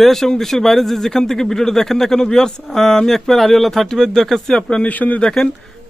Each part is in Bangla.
দেশ এবং দেশের বাইরে যে যেখান থেকে ভিডিওটা দেখেন না কেন বিয়ার্স আমি এক পেয়ার থার্টি ফাইভ দেখাচ্ছি, আপনারা নিঃসন্দেহে দেখেন।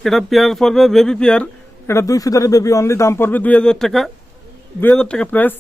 এটা পেয়ার পড়বে বেবি পেয়ার। এটা দুই ফিদারের বেবি অনলি দাম পড়বে দুই হাজার টাকা। দুই হাজার টাকা প্রাইস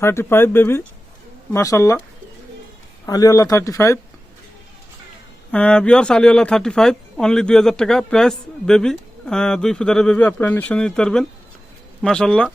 থার্টি ফাইভ বেবি মাসাল্লাহ আলিওয়ালা থার্টি ফাইভ বিয়ার্স আলিওয়ালা থার্টি ফাইভ অনলি দুই হাজার টাকা প্রাইস বেবি দুই ফিদারের বেবি আপনারা নিঃসন্দেহে নিতে পারবেন মাসাল্লাহ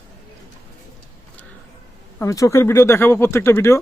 আমি চোখের ভিডিও দেখাবো প্রত্যেকটা ভিডিও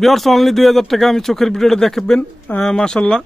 বিয়ার্স অনলি দুই হাজার টাকা আমি চোখের ভিডিওটা দেখাবেন মাসাল্লাহ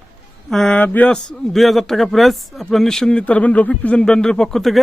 বিয়ার্স দুই হাজার টাকা প্রাইস আপনারা নিশ্চয় নিতে পারবেন রফিক পিজন ব্র্যান্ডের পক্ষ থেকে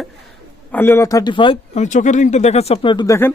আলিয়ালা থার্টি ফাইভ আমি চোখের রিংটা দেখাচ্ছি, আপনারা একটু দেখেন।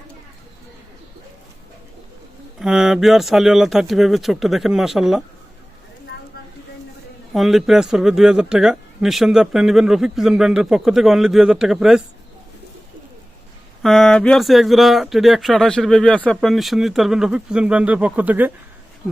বিয়ার্স আলিয়ালা থার্টি ফাইভের চোখটা দেখেন মাসাল্লাহ অনলি প্রাইস পড়বে দুই হাজার টাকা। নিঃসন্দেহে আপনি নেবেন রফিক পিজন ব্র্যান্ডের পক্ষ থেকে অনলি দুই হাজার টাকা প্রাইস বিআরসি একজোড়া টেডি একশো আঠাশের বেবি আছে। আপনারা নিঃসন্দেহে পারবেন রফিক পিজন ব্র্যান্ডের পক্ষ থেকে।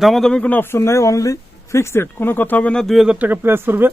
দামাদামি কোনো অপশন নাই অনলি ফিক্সড কোনো কথা হবে না, দুই হাজার টাকা প্রাইস পড়বে।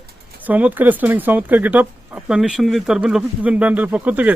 চমৎকার স্ট্যান্ডিং চমৎকার গেট আপ আপনার নিঃসন্দেহে পারবেন রফিক পিজন ব্র্যান্ডের পক্ষ থেকে।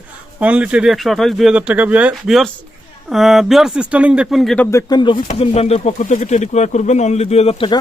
অনলি টেডি একশো আঠাশ, দুই হাজার টাকা বিয়ার্স বিয়ার্স স্ট্যান্ডিং দেখবেন গেট আপ দেখবেন, রফিক পিজন ব্র্যান্ডের পক্ষ থেকে টেডি ক্রয় করবেন অনলি দুই হাজার টাকা।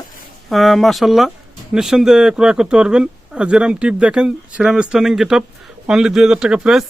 মাসাল্লাহ নিঃসন্দেহে ক্রয় করতে পারবেন। আর যেরকম টিপ দেখেন সেরকম স্ট্যান্ডিং গেট আপ অনলি দুই হাজার টাকা প্রাইস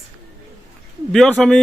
বিয়ার্স, আমি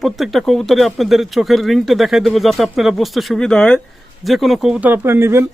প্রত্যেকটা কবুতরই আপনাদের চোখের রিংটা দেখাই দেবো যাতে আপনারা বুঝতে সুবিধা হয়। যে কোনো কবুতর আপনারা নেবেন।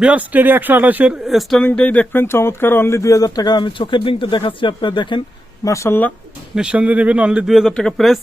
বিয়ার্স টেরি একশো আঠাশের স্টার্নিংটাই দেখবেন, চমৎকার অনলি দুই হাজার টাকা। আমি চোখের রিংটা দেখাচ্ছি, আপনারা দেখেন। মার্শাল্লাহ নিঃসন্দেহে নেবেন অনলি দুই হাজার টাকা প্রাইস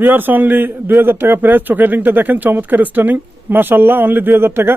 বিয়ার্স অনলি দুই হাজার টাকা প্রাইস চোখের রিংটা দেখেন, চমৎকার স্টার্নিং মার্শাল্লাহ অনলি দুই হাজার টাকা।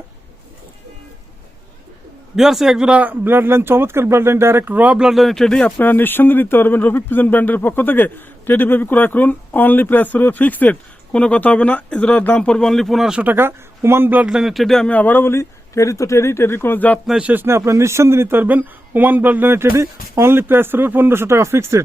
বিহারসে একজোড়া ব্লাড লাইন চমৎকার blood line direct raw blood line teddy আপনারা নিঃসন্দেহে নিতে পারবেন রফিক পিজন ব্র্যান্ডের পক্ষ থেকে। টেডি বেবি ক্রয় করুন অনলি প্রাইস পড়বে ফিক্সড কোনো কথা হবে না এজোড়ার দাম পড়বে অনলি পনেরোশো টাকা। উমান ব্লাড লাইনের টেডি আমি আবারও বলি টেডি তো টেডি টেডির কোনো জাত নাই, শেষ নেই, আপনারা নিঃসন্দেহে নিতে পারবেন। উমান ব্লাড লাইনের টেডি অনলি প্রাইস পড়বে পনেরোশো টাকা ফিক্সড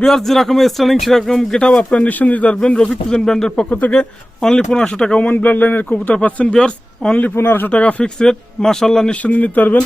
বিয়ার্স যেরকম স্টার্নিং সেরকম গেটাও আপনারা নিঃসন্দেহে নিতে পারবেন রফিক পিজন ব্র্যান্ডের পক্ষ থেকে অনলি পনেরোশো টাকা ওমান ব্লাড লাইনের কবুতর পাচ্ছেন বিয়ার্স অনলি পনেরোশো টাকা ফিক্সড রেট মার্শাল্লাহ নিঃসন্দেহে নিতে পারবেন।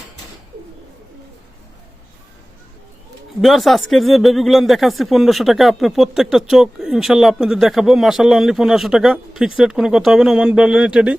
বিয়ার্স আজকের যে বেবিগুলান দেখাচ্ছি, পনেরোশো টাকা। আপনি প্রত্যেকটা চোখ ইনশাল্লাহ আপনাদের দেখাবো। মার্শাল্লাহ অনলি পনেরোশো টাকা ফিক্সড রেট কোনো কথা হবে না। ওমান ব্লাড লাইনের টেডি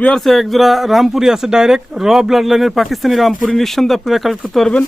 বিয়ার্স এক জোড়া রামপুরি আছে ডাইরেক্ট র ব্লাড লাইনের পাকিস্তানি রামপুরি নিঃসন্দেহে আপনারা কালেক্ট করতে পারবেন।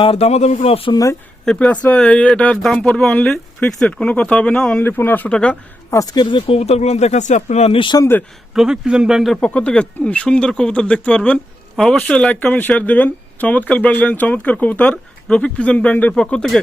আর দামাদামি কোনো অপশন নাই। এই প্লাসটা এটার দাম পড়বে অনলি ফিক্সড কোনো কথা হবে না অনলি পনেরোশো টাকা। আজকের যে কবুতরগুলো দেখাচ্ছি, আপনারা নিঃসন্দেহে রফিক পিজন ব্র্যান্ডের পক্ষ থেকে সুন্দর কবুতর দেখতে পারবেন। অবশ্যই লাইক কমেন্ট শেয়ার দেবেন। চমৎকার ব্র্যান্ড চমৎকার কবুতর রফিক পিজন ব্র্যান্ডের পক্ষ থেকে।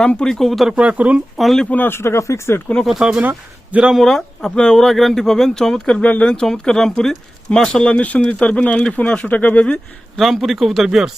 রামপুরি কবুতর ক্রয় করুন। অনলি পনেরোশো টাকা ফিক্সড কোনো কথা হবে না। যেরাম ওরা, আপনার ওরা গ্যারান্টি পাবেন। চমৎকার ব্র্যান্ড লাইন চমৎকার রামপুরি। মার্শাল্লাহ নিঃসন্দেহে পারবেন। অনলি পনেরোশো টাকা বেবি রামপুরি কবুতর বিয়ার্স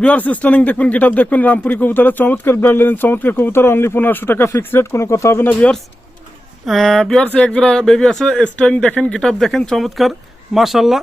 বিয়ার্স স্টার্নিং দেখবেন গেট আপ দেখবেন রামপুরি কবুতরের চমৎকার ব্র্যান্ড লাইন চমৎকার কবুতর। অনলি পনেরোশো টাকা ফিক্সড রেট কোনো কথা হবে না বিয়ার্স বিয়ার্স এক জোড়া বেবি আছে। স্টাইন দেখেন গেট আপ দেখেন, চমৎকার। মার্শাল্লাহ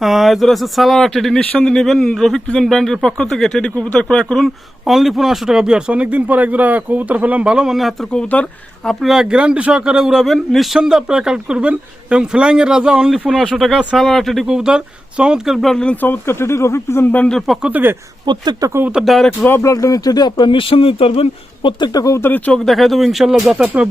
এজোড়া আছে সালারা, টেডি নিঃসন্দেহে নেবেন। রফিক পিজন ব্র্যান্ডের পক্ষ থেকে টেডি কবুতর ক্রয় করুন। অনলি পনেরোশো টাকা বিয়ার্স অনেকদিন পর একজোড়া কবুতর পেলাম, ভালো মানে হাতের কবুতর। আপনারা গ্যারান্টি সহকারে উড়াবেন, নিঃসন্দেহে আপনারা কালেক্ট করবেন এবং ফ্লাইংয়ের রাজা অনলি পনেরোশো টাকা, সালারা, টেডি কবুতর। চমৎকার লাইন চমৎকার টেডি। রফিক পিজন ব্র্যান্ডের পক্ষ থেকে প্রত্যেকটা কবুতর ডাইরেক্ট র লাইনের টেডি, আপনারা নিঃসন্দেহে পারবেন। প্রত্যেকটা কবুতরের চোখ দেখাই দেবো, ইনশাল্লাহ, যাতে আপনার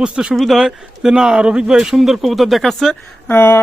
বুঝতে সুবিধা হয় যে না, রফিক ভাই সুন্দর কবুতর দেখাচ্ছে।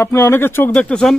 আপনারা অনেকে চোখ দেখতে চান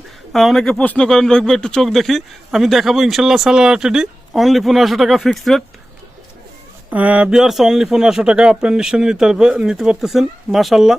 অনেকে প্রশ্ন করেন, রফিক ভাই, একটু চোখ দেখি। আমি দেখাবো, ইনশাল্লাহ সালারা টেডি অনলি পনেরোশো টাকা ফিক্সড রেট বিয়ার্স অনলি পনেরোশো টাকা, আপনার নিঃসন্দেহে নিতে নিতে পারতেছেন, মাশাল্লাহ।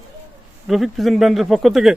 রফিক পিজন ব্র্যান্ডের পক্ষ থেকে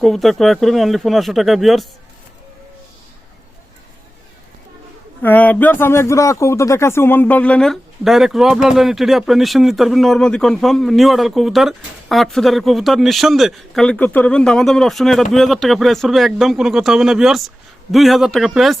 কবুতর ক্রয় করুন অনলি পনেরোশো টাকা বিয়ার্স বিয়ার্স আমি একজোড়া কবুতর দেখাচ্ছি ওমান ব্লাড লাইনের ডাইরেক্ট র ব্লাড লাইনের টেডি আপনার নিঃসন্দেহে নিতে পারবেন কনফার্ম নিউ অর্ডার কবুতর, আট ফেদারের কবুতর নিঃসন্দেহে কালেক্ট করতে পারবেন। দামাদামের অপশনে এটা দুই হাজার টাকা প্রাইস করবে একদম কোনো কথা হবে না বিয়ার্স দুই হাজার টাকা প্রাইস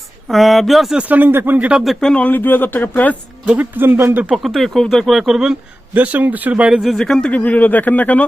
বিয়ার্স স্ট্যান্ডিং দেখবেন গেট দেখবেন অনলি দুই হাজার টাকা প্রাইস রফিক পিজন ব্র্যান্ডের পক্ষ থেকে কবুতর ক্রয় করবেন। দেশ এবং দেশের বাইরে যে যেখান থেকে ভিডিওটা দেখেন না কেন,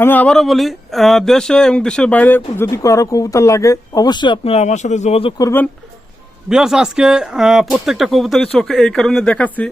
আমি আবারও বলি দেশে এবং দেশের বাইরে যদি কারও কবুতর লাগে, অবশ্যই আপনারা আমার সাথে যোগাযোগ করবেন। বিয়ার্স আজকে প্রত্যেকটা কবুতরের চোখ এই কারণে দেখাচ্ছি।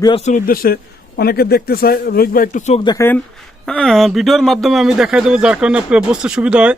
বিয়ার্সের উদ্দেশ্যে অনেকে দেখতে চায়। রোহিত ভাই একটু চোখ দেখায়েন। আহ, ভিডিওর মাধ্যমে আমি দেখাই দেবো যার কারণে আপনার বুঝতে সুবিধা হয়।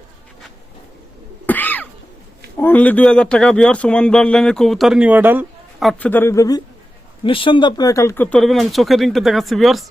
অনলি দুই হাজার টাকা বিয়ার্স ওমান ব্লাড লাইনের কবুতর নিউ আডাল আট ফেদারের বেবি। নিঃসন্দেহে আপনারা কালেক্ট করতে পারবেন। আমি চোখের রিংটা দেখাচ্ছি বিয়ার্স।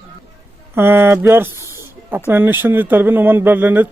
বিয়ার্স আপনারা নিঃসন্দেহে দিতে পারবেন। ওমান ব্রাডলাইনের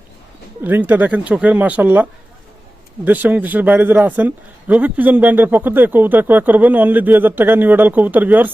রিংটা দেখেন চোখের মাসাল্লাহ দেশ এবং দেশের বাইরে যারা আছেন, রফিক পিজন ব্র্যান্ডের পক্ষ থেকে কবুতর ক্রয় করবেন অনলি দুই হাজার টাকা নিউ এডাল কবুতর বিয়ার্স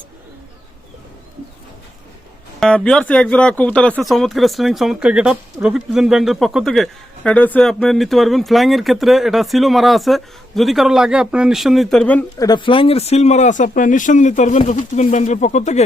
বিয়ার্স এক জোড়া কবুতর আছে, চমৎকার স্ট্যান্ডিং চমৎকার গেট আপ রফিক পিজন ব্র্যান্ডের পক্ষ থেকে এটা হচ্ছে আপনি নিতে পারবেন। ফ্লাইং এর ক্ষেত্রে এটা সিলও মারা আছে। যদি কারও লাগে, আপনারা নিঃসন্দেহে নিতে পারবেন। এটা ফ্লাইং এর সিল মারা আছে, আপনারা নিঃসন্দেহে নিতে পারবেন। রফিক পিজন ব্র্যান্ডের পক্ষ থেকে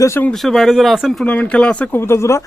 দেশ এবং দেশের বাইরে যারা আছেন টুর্নামেন্ট খেলা আছে, কবুতর জোড়া।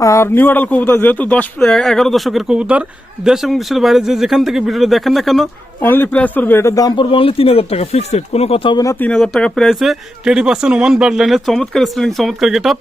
আর নিউ আডাল কবুতর, যেহেতু দশ, এগারো দশকের কবুতর, দেশ এবং দেশের বাইরে যে যেখান থেকে ভিডিওটা দেখেন না কেন অনলি প্রাইস পড়বে। এটার দাম পড়বে অনলি তিন হাজার টাকা ফিক্সড কোনো কথা হবে না, তিন হাজার টাকা প্রাইসে টেডি পার্সেন্ট ওমান ব্লাড লাইনের চমৎকার স্টেলিং চমৎকার গেট আপ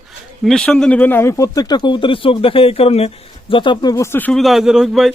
নিঃসন্দেহে নেবেন, আমি প্রত্যেকটা কবুতরের চোখ দেখাই এই কারণে, যাতে আপনার বুঝতে সুবিধা হয়। যে রোহিত ভাই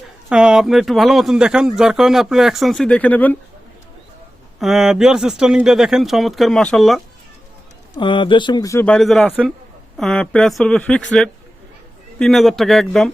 আপনি একটু ভালো মতন দেখান, যার কারণে আপনার অ্যাকশনসি দেখে নেবেন। বিয়ার্স স্টার্নিংটা দেখেন, চমৎকার মাসাল্লাহ দেশ এবং দেশের বাইরে যারা আছেন প্রাইস পড়বে ফিক্সড রেট তিন হাজার টাকা একদম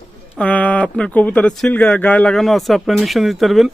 আপনার কবুতরের সিল গায়ে লাগানো আছে, আপনার নিঃসন্দেহে দিতে পারবেন।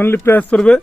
অনলি প্রাইস পড়বে,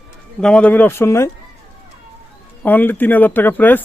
দামাদামির অপশন নাই। অনলি তিন হাজার টাকা প্রাইস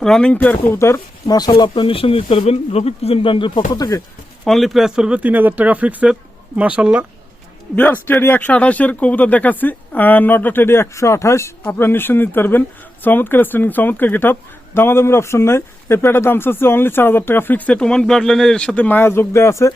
রানিং পেয়ার কবুতর মার্শাল্লাহ আপনার নিঃসন্দেহে দিতে পারবেন। রফিক পিজন ব্র্যান্ডের পক্ষ থেকে অনলি প্রাইস পড়বে তিন হাজার টাকা ফিক্সড মার্শাল্লাহ বিয়ার স্টেডি একশো আঠাশের কবুতর দেখাচ্ছি নটা টেডি একশো আঠাশ, আপনার নিঃসন্দেহে দিতে পারবেন। চমৎকার স্ট্যান্ডিং চমৎকার গেট আপ দামাদামির অপশন নাই। এই পেয়ারটার দাম চাচ্ছে অনলি চার হাজার টাকা। ফিক্সড ওমান ব্লাড লাইনের এর সাথে মায়া যোগ দেওয়া আছে।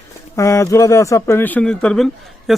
জোড়া দেওয়া আছে আপনার নিশ্চয় দিতে পারবেন।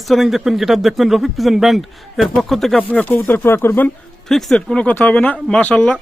স্টার্নিং দেখবেন গেট আপ দেখবেন রফিক পিজন ব্র্যান্ড এর পক্ষ থেকে আপনারা কবুতর ক্রয় করবেন। ফিক্সড কোনো কথা হবে না। মাশাল্লাহ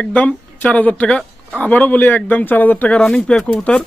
একদম চার হাজার টাকা। আবারও বলি, একদম চার হাজার টাকা রানিং পেয়ার কবুতর।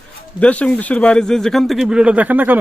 দেশ এবং দেশের বাইরে যে যেখান থেকে ভিডিওটা দেখেন না কেন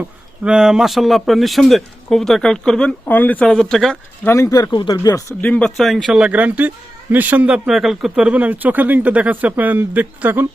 মাসাল্লাহ আপনার নিঃসন্দেহে কবুতর কালেক্ট করবেন। অনলি চার হাজার টাকা। রানিং পেয়ার কবুতর বিয়ার্স ডিম বাচ্চা ইনশাল্লাহ গ্যারান্টি নিঃসন্দেহে আপনারা কালেক্ট করতে পারবেন। আমি চোখের রিংটা দেখাচ্ছি, আপনারা দেখতে থাকুন।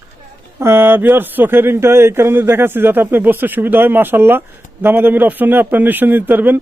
বিয়ার্স চোখের রিংটা এই কারণে দেখাচ্ছি, যাতে আপনি বসতে সুবিধা হয়। মাসাল্লাহ দামাদামির অপশনে আপনার নিঃসন্দেহে নিতে পারবেন।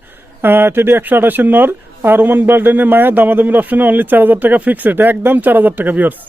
টেডি একশো আঠাশের নর আর ওমান ব্লাডেনের মায়া, দামাদামির অপশনে অনলি চার হাজার টাকা ফিক্সড একদম চার হাজার টাকা বিয়ার্স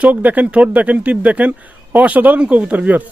চোখ দেখেন, ঠোঁট দেখেন, টিপ দেখেন। অসাধারণ কবুতর বিয়ার্স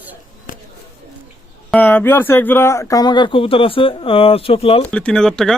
বিয়ার্স এক জোড়া কামাগার কবুতর আছে আহ, চোখ লাল তিন হাজার টাকা।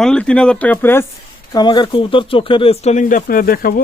অনলি তিন হাজার টাকা প্রাইস কামাগার কবুতর চোখের স্টার্নিংটা আপনারা দেখাবো।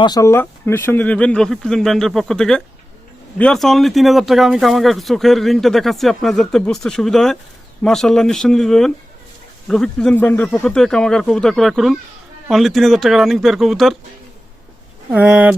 মাশাল্লাহ নিঃসন্দেহে নেবেন রফিক পিজন ব্র্যান্ডের পক্ষ থেকে। বিয়ার্স অনলি তিন হাজার টাকা আমি কামাগার চোখের রিংটা দেখাচ্ছি আপনার যাতে বুঝতে সুবিধা হয়। মাশাল্লাহ নিঃসন্দেহে নেবেন রফিক পিজন ব্র্যান্ডের পক্ষ থেকে কামাগার কবুতর ক্রয় করুন। অনলি তিন হাজার টাকা রানিং পেয়ার কবুতর।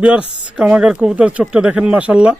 বিয়ার্স কামাগার কবুতর চোখটা দেখেন মাশাল্লাহ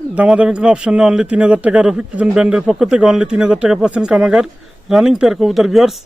দামাদামি কোনো অপশন নেই অনলি তিন হাজার টাকা রফিক পিজন ব্র্যান্ডের পক্ষ থেকে অনলি তিন হাজার টাকা পাচ্ছেন কামাগার রানিং পেয়ার কবুতর বিয়ার্স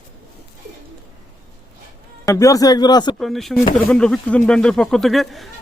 বিয়ার্স এক জোড়া আছে প্রাণীশন নিতে পারবেন রফিক পিজন ব্র্যান্ডের পক্ষ থেকে।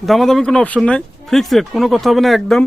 দামাদামি কোনো অপশন নাই ফিক্সড রেট কোনো কথা হবে না, একদম।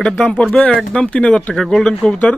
এটার দাম পড়বে একদম তিন হাজার টাকা গোল্ডেন কবুতর।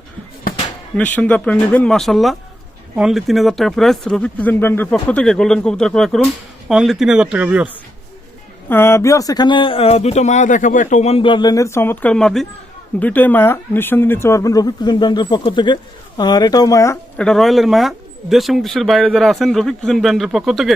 নিঃসন্দেহে আপনি নেবেন মাসাল্লাহ অনলি তিন হাজার টাকা প্রাইস রফিক পিজন ব্র্যান্ডের পক্ষ থেকে গোল্ডেন কবুতর ক্রয় করুন অনলি তিন হাজার টাকা বিয়ার্স বিয়ার্স এখানে দুইটা মায়া দেখাবো। একটা ওমান ব্লাড লাইনের চমৎকার মাদি। দুইটাই মায়া, নিঃসন্দেহে নিতে পারবেন রফিক পিজন ব্র্যান্ডের পক্ষ থেকে। আর এটাও মায়া, এটা রয়্যালের মায়া। দেশ এবং দেশের বাইরে যারা আছেন রফিক পিজন ব্র্যান্ডের পক্ষ থেকে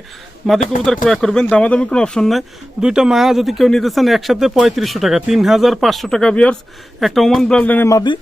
মাদি কবুতর ক্রয় করবেন। দামাদামি কোনো অপশন নাই। দুইটা মায়া যদি কেউ নিতে চান, একসাথে পঁয়ত্রিশশো টাকা, তিন হাজার পাঁচশো টাকা বিয়ার্স একটা ওমান ব্লাড লাইনের মাদি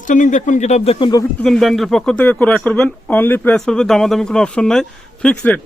স্ট্যান্ডিং দেখবেন গেট আপ দেখবেন রফিক পিজন ব্র্যান্ডের পক্ষ থেকে ক্রয় করবেন। অনলি প্রাইস পড়বে, দামাদামি কোনো অপশন নাই। ফিক্সড রেট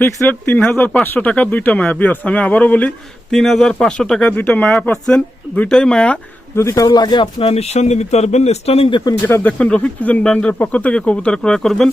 ফিক্সড রেট তিন হাজার পাঁচশো টাকা, দুইটা মায়া। বিয়ার্স আমি আবারও বলি তিন হাজার পাঁচশো টাকা, দুইটা মায়া পাচ্ছেন। দুইটাই মায়া। যদি কারও লাগে, আপনারা নিঃসন্দেহে নিতে পারবেন। স্টার্নিং দেখবেন গেটার দেখবেন রফিক পিজন ব্র্যান্ডের পক্ষ থেকে কবুতর ক্রয় করবেন।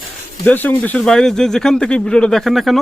দেশ এবং দেশের বাইরে যে যেখান থেকে ভিডিওটা দেখেন না কেন,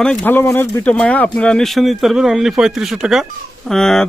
অনেক ভালো মানের দুইটা মায়া আপনারা নিঃসন্দেহে নিতে পারবেন। অনলি পঁয়ত্রিশশো টাকা।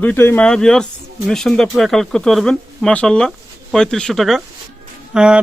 দুইটাই মায়া বিয়ার্স নিঃসন্দেহে আপনারা কালেক্ট করতে পারবেন। মাশাল্লাহ পঁয়ত্রিশশো টাকা।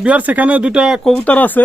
বিয়ার সেখানে দুটা কবুতর আছে।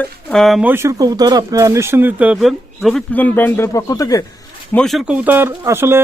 মহীশূর কবুতর আপনারা নিঃসন্দেহে পারবেন। পিজন ব্র্যান্ডের পক্ষ থেকে মহীশূর কবুতর আসলে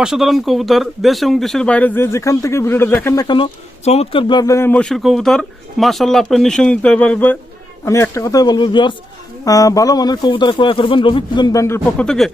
অসাধারণ কবুতর। দেশ এবং দেশের বাইরে যে যেখান থেকে ভিডিওটা দেখেন না কেন, চমৎকার ব্লাড লাইনের মহীশূর কবুতর। মাশাল্লাহ আপনি নিঃসন্দেহে দিতে পারবে। আমি একটা কথাই বলব বিয়ার্স ভালো মানের কবুতর ক্রয় করবেন রফিক পিজন ব্র্যান্ডের পক্ষ থেকে।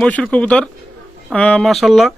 মহীশূর কবুতর মাশাল্লাহ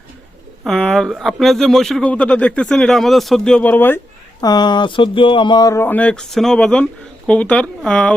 আর আপনার যে মহীশূর কবুতরটা দেখতেছেন, এটা আমাদের সদ্যীয় বড় ভাই। আহ, সদ্যীয় আমার অনেক স্নেহভাজন কবুতর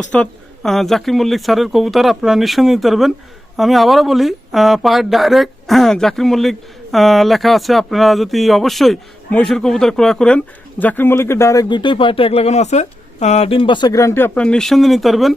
ওস্তাদ জাকির মল্লিক স্যারের কবুতর আপনারা নিঃসন্দেহে নিতে পারবেন। আমি আবারও বলি পায়ের ডাইরেক্ট জাকির মল্লিক লেখা আছে আপনারা যদি অবশ্যই মহীশূর কবুতর ক্রয় করেন জাকির মল্লিকের ডাইরেক্ট দুইটাই পায়ে ট্যাগ লাগানো আছে। ডিম বাসা গ্যারান্টি আপনারা নিঃসন্দেহে নিতে পারবেন।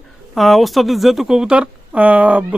ওস্তাদের যেহেতু কবুতর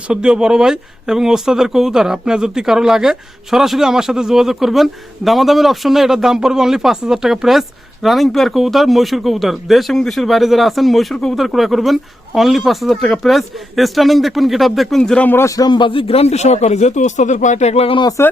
সদ্য বড় ভাই এবং ওস্তাদের কবুতর। আপনার যদি কারও লাগে, সরাসরি আমার সাথে যোগাযোগ করবেন। দামাদামের অপশন নেই, এটার দাম পড়বে অনলি পাঁচ হাজার টাকা প্রাইস রানিং পেয়ার কবুতর মৈশুর কবুতর। দেশ এবং দেশের বাইরে যারা আছেন মৈশুর কবুতর ক্রয় করবেন অনলি পাঁচ হাজার টাকা প্রাইস স্ট্যান্ডিং দেখবেন গেট আপ দেখবেন জিরাম মোড়া শ্রীরাম বাজি গ্যারান্টি সহকারে। যেহেতু ওস্তাদের পায়ে ট্যাগ লাগানো আছে,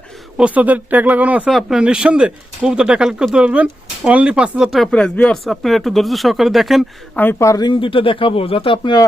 ওস্তাদের ট্যাগ লাগানো আছে, আপনার নিঃসন্দেহে কবুতরটা কালেক্ট করতে পারবেন। অনলি পাঁচ হাজার টাকা প্রাইস বিয়ার্স আপনারা একটু ধৈর্য সহকারে দেখেন, আমি পার রিং দুইটা দেখাবো, যাতে আপনারা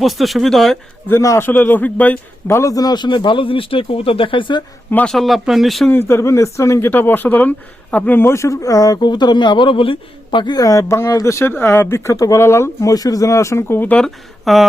বুঝতে সুবিধা হয় যে না, আসলে রফিক ভাই ভালো জেনারেশনে ভালো জিনিসটাই কবুতর দেখাইছে। মাশাল্লাহ আপনার নিশ্চয় নিতে পারবেন স্ট্যান্ডিং গেট অসাধারণ। আপনার মহীশূর কবুতর আমি আবারও বলি, পাকি বাংলাদেশের বিখ্যাত গলালাল মহীশূর জেনারেশন কবুতর।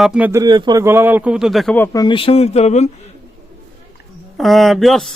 আপনাদের এরপরে গলালাল কবুতর দেখাবো, আপনারা নিশ্চয় নিতে পারবেন। বিয়ার্স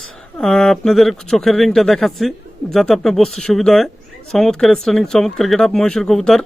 আপনাদের চোখের রিংটা দেখাচ্ছি, যাতে আপনার বসতে সুবিধা হয়। চমৎকার স্ট্যান্ডিং, চমৎকার গেট আপ মহীশূর কবুতর।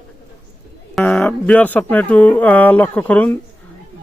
বিয়ার্স আপনি একটু লক্ষ্য করুন।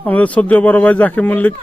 আমাদের সদ্য বড় ভাই জাকির মল্লিক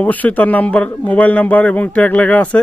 অবশ্যই তার নাম্বার, মোবাইল নাম্বার এবং ট্যাগ লেখা আছে।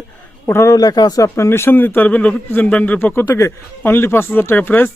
ওঠারও লেখা আছে, আপনার নিঃসন্দ নিতে পারবেন রফিক পিজন ব্র্যান্ডের পক্ষ থেকে। অনলি পাঁচ হাজার টাকা প্রাইস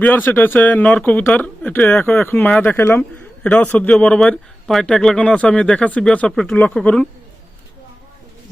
বিয়ার্স সেটা হচ্ছে নর কবুতর। এটা এখন মায়া দেখাইলাম। এটাও সদ্য বড় ভাইয়ের। পায়ে ট্যাগ লাগানো আছে, আমি দেখাচ্ছি। বিয়ার্স আপনি একটু লক্ষ্য করুন।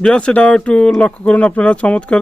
বিয়ার্স এটাও একটু লক্ষ্য করুন আপনারা, চমৎকার।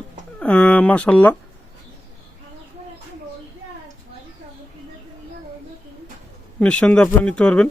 মাসাল্লাহ নিঃসন্দেহে আপনারা নিতে পারবেন।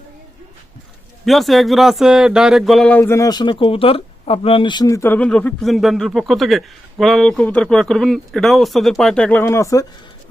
বিয়ার্স এক জোড়া আছে ডাইরেক্ট গলালাল জেনারেশনের কবুতর। আপনারা নিশ্চয় নিতে পারবেন। রফিক পিজন ব্র্যান্ডের পক্ষ থেকে গলালাল কবুতর ক্রয় করবেন। এটাও ওস্তাদের পায়ে ট্যাগ লাগানো আছে।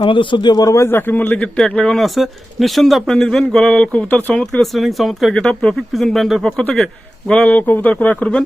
আমাদের সদ্য বড় ভাই জাকির মল্লিকের ট্যাগ লাগানো আছে। নিঃসন্দেহে আপনারা নিবেন গলালাল কবুতর। চমৎকার শ্রেণি চমৎকার গেট আপ রফিক পিজন ব্র্যান্ডের পক্ষ থেকে গলালাল কবুতর ক্রয় করবেন।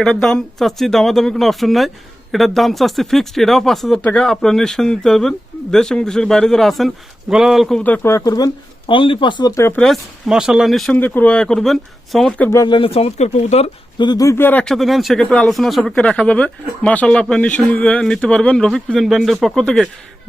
এটার দাম চাচ্ছি, দামাদামি কোনো অপশন নাই। এটার দাম চাচ্ছি ফিক্সড এটাও পাঁচ হাজার টাকা। আপনারা নিশ্চয় নিতে পারবেন। দেশ এবং দেশের বাইরে যারা আছেন গলালাল কবুতর ক্রয় করবেন। অনলি পাঁচ হাজার টাকা প্রাইস মার্শাল্লাহ নিঃসন্দেহে ক্রয় করবেন। চমৎকার ব্লাড লাইনের চমৎকার কবুতর। যদি দুই পেয়ার একসাথে নেন, সেক্ষেত্রে আলোচনা সাপেক্ষে রাখা যাবে। মার্শাল্লাহ আপনি নিঃসন্দেহে নিতে পারবেন। রফিক পিজন ব্র্যান্ডের পক্ষ থেকে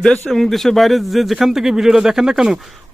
দেশ এবং দেশের বাইরে যে যেখান থেকে ভিডিওটা দেখেন না কেন,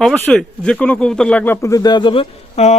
অবশ্যই যে কোনো কবুতর লাগলে আপনাদের দেওয়া যাবে।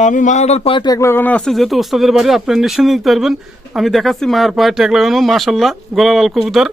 আমি মায়াডার পায়ে ট্যাগ লাগানো আছে, যেহেতু ওস্তাদের বাড়ি, আপনি নিঃসন্দেহে নিতে পারবেন। আমি দেখাচ্ছি মায়ের পায়ে ট্যাগ লাগানো মাশাল্লাহ গলালাল কবুতর।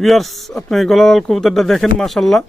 বিয়ার্স আপনি গলালাল কবুতরটা দেখেন মাশাল্লাহ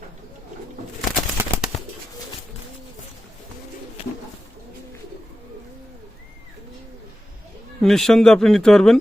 নিঃসন্দেহে আপনি নিতে পারবেন।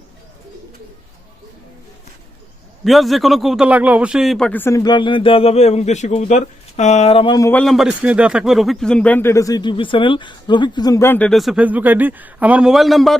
বিয়ার যে কোনো কবুতর লাগলে অবশ্যই পাকিস্তানি ব্লাড লাইনে দেওয়া যাবে এবং দেশি কবুতর। আর আমার মোবাইল নাম্বার স্ক্রিনে দেওয়া থাকবে রফিক পিজন ব্র্যান্ড হচ্ছে YouTube channel Rafiq Pigeon brand হচ্ছে ফেসবুক আইডি আমার mobile number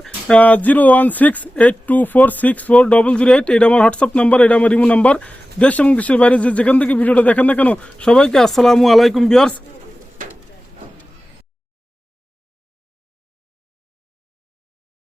zero one six eight two four six four double zero eight এটা আমার হোয়াটসঅ্যাপ নাম্বার এটা আমার ইমো নাম্বার দেশ এবং দেশের বাইরে যে যেখান থেকে ভিডিওটা দেখেন না কেন, সবাইকে আসসালামু আলাইকুম বিয়ার্স